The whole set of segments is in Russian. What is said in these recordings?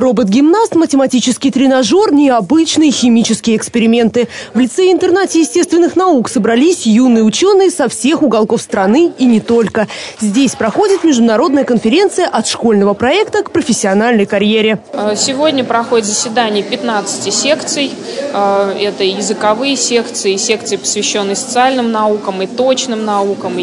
Робот-гимнаст, математический тренажер, необычные химические эксперименты. В лицее-интернате естественных наук собрались юные ученые со всех уголков страны и не только. Здесь проходит международная конференция от школьного проекта к профессиональной карьере. Э, сегодня проходит заседание 15 секций. Э, это языковые секции, секции, посвященные социальным наукам, и точным наукам, и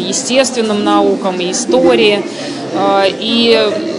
естественным наукам, и истории. Э, и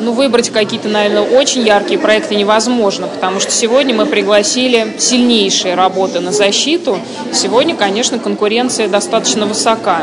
ну, выбрать какие-то, наверное, очень яркие проекты невозможно, потому что сегодня мы пригласили сильнейшие работы на защиту. Сегодня, конечно, конкуренция достаточно высока.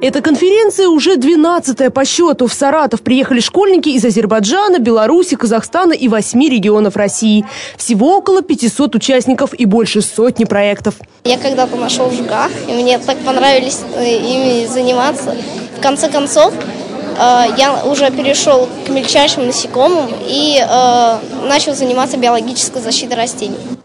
Эта конференция уже 12-я по счету. В Саратов приехали школьники из Азербайджана, Беларуси, Казахстана и восьми регионов России. Всего около 500 участников и больше сотни проектов. Я когда-то нашел жука, и мне так понравились э, ими заниматься. В конце концов, э, я уже перешел к мельчайшим насекомым и э, начал заниматься биологической защитой растений.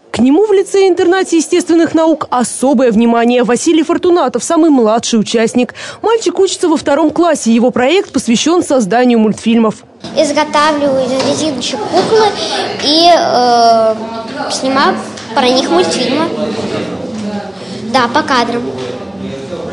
К нему в лице-интернате естественных наук особое внимание. Василий Фортунатов, самый младший участник. Мальчик учится во втором классе. Его проект посвящен созданию мультфильмов. Изготавливаю из резиночек куклы и э, снимаю про них мультфильмы. Да, по кадрам.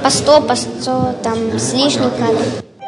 По сто, по сто, там, с лишним кадром.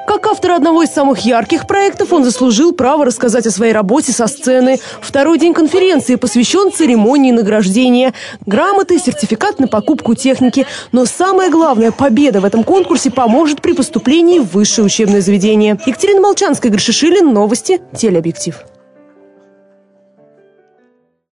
Как автор одного из самых ярких проектов, он заслужил право рассказать о своей работе со сцены. Второй день конференции посвящен церемонии награждения. Грамоты, сертификат на покупку техники. Но самое главное, победа в этом конкурсе поможет при поступлении в высшее учебное заведение. Екатерина Молчанская, Гришишилин, Новости, Телеобъектив.